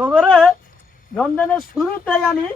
তো করে রমজানের শুরুতেই আমি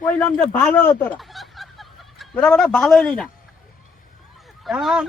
কইলাম যে ভালো তোরা তোরা বেটা ভালো হইলি না। এখন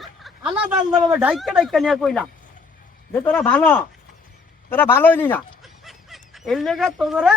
আলাদা আলাদা ভাবে ডাইকা ডাইকা নিয়ে কইলাম যে তোরা ভালো তোরা ভালো হইলি না। এর লেগে তো করে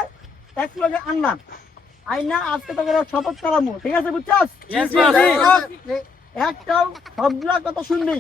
এক লগে আনলাম। আইনা আজকে তো করে শপথ করামু ঠিক আছে বুঝছস. একটাও সবগুলা কথা শুনবি।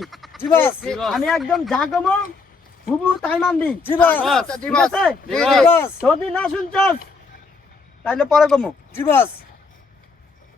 আমি একদম জাগমো হুবু তাই মানবি? বস যদি না শুনছস তাইলে পরে কমু। জি বস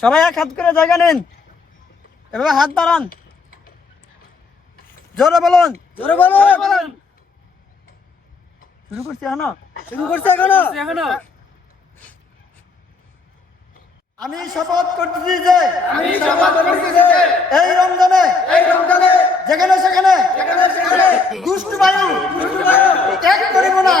সবাই এক হাত করে জায়গা নেন। এভাবে হাত বাড়ান। জোরে বলুন। জোরে বলুন। শুরু করছি এখনও? শুরু করছে এখনও। এখনও? আমি শপথ করতেছি যে আমি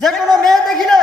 যে কোনো মেয়ে দেখিলে,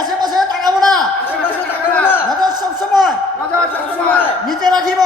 আশেপাশে তাকাবো না। নজর সবসময় নিজে রাখিব।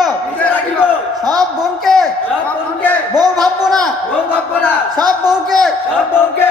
সব বোনকে বউ ভাববো না। সব বউকে সব বউকে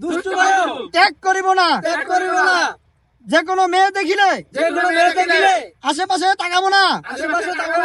দুষ্টু বায়ু। ত্যাগ করিব না। ত্যাগ করিব না। যে কোনো মেয়ে দেখিলে যে কোনো মেয়ে দেখিলে আশেপাশে তাকাবো না। আশেপাশে তাকাবো